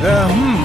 Uh, hmm.